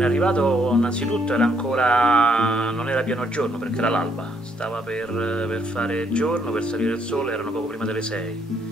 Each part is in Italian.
appena arrivato innanzitutto era ancora non era pieno giorno perché era l'alba. Stava per, per fare giorno per salire il sole erano poco prima delle 6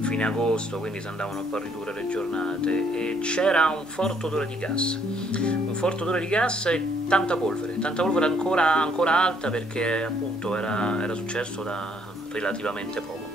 fine agosto, quindi si andavano un po' a ridurre le giornate. E c'era un forte odore di gas, un forte odore di gas e tanta polvere, tanta polvere ancora, ancora alta perché appunto era, era successo da relativamente poco.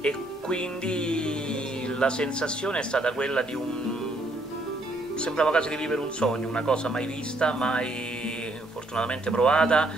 E quindi la sensazione è stata quella di un sembrava quasi di vivere un sogno, una cosa mai vista, mai fortunatamente provata,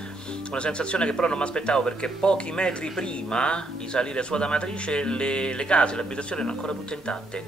una sensazione che però non mi aspettavo perché pochi metri prima di salire su ad Amatrice le, le case, le abitazioni erano ancora tutte intatte.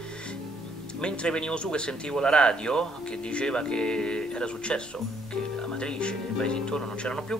Mentre venivo su e sentivo la radio che diceva che era successo, che Amatrice e i paesi intorno non c'erano più,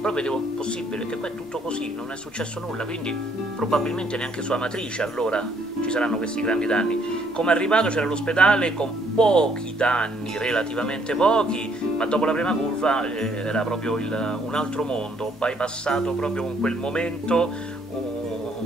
però vedevo possibile che qua è tutto così, non è successo nulla, quindi probabilmente neanche sua matrice allora ci saranno questi grandi danni. Come arrivato c'era l'ospedale con pochi danni, relativamente pochi, ma dopo la prima curva eh, era proprio il, un altro mondo, ho bypassato proprio in quel momento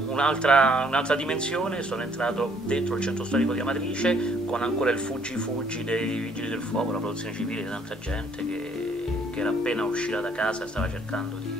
un'altra, un'altra dimensione, sono entrato dentro il centro storico di Amatrice con ancora il fuggi-fuggi dei vigili del fuoco, la protezione civile, tanta gente che che era appena uscita da casa e stava cercando di,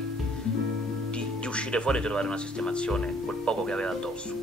di, di uscire fuori e trovare una sistemazione, quel poco che aveva addosso.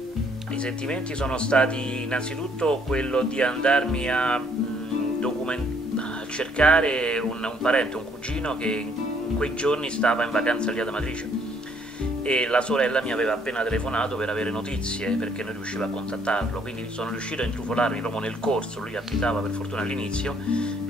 I sentimenti sono stati innanzitutto quello di andarmi a, document- a cercare un, un, parente, un cugino che in quei giorni stava in vacanza lì ad Amatrice e la sorella mi aveva appena telefonato per avere notizie perché non riusciva a contattarlo, quindi sono riuscito a intrufolarmi proprio nel corso, lui abitava per fortuna all'inizio.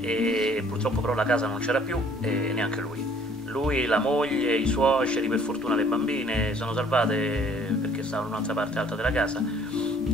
E purtroppo però la casa non c'era più e neanche lui. Lui, la moglie, i suoceri, per fortuna le bambine sono salvate perché stavano in un'altra parte alta della casa.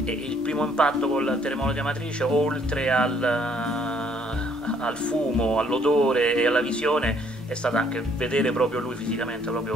E il primo impatto col terremoto di Amatrice, oltre al, al fumo, all'odore e alla visione, è stato anche vedere proprio lui fisicamente, proprio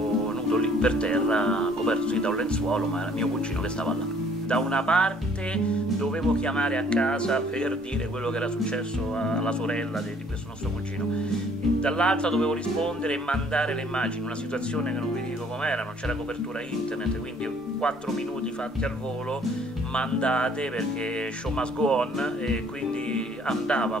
nudo lì per terra, coperto da un lenzuolo, ma era mio cugino che stava là da una parte dovevo chiamare a casa per dire quello che era successo alla sorella di, questo nostro cugino, dall'altra dovevo rispondere e mandare le immagini, una situazione che non vi dico com'era, non c'era copertura internet, quindi 4 minuti fatti al volo, mandate perché show must go on e quindi andava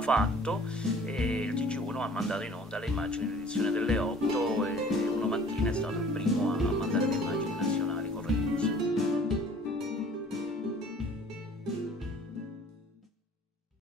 fatto e il TG1 ha mandato in onda le immagini in edizione delle 8 e uno mattina è stato il primo a mandare le immagini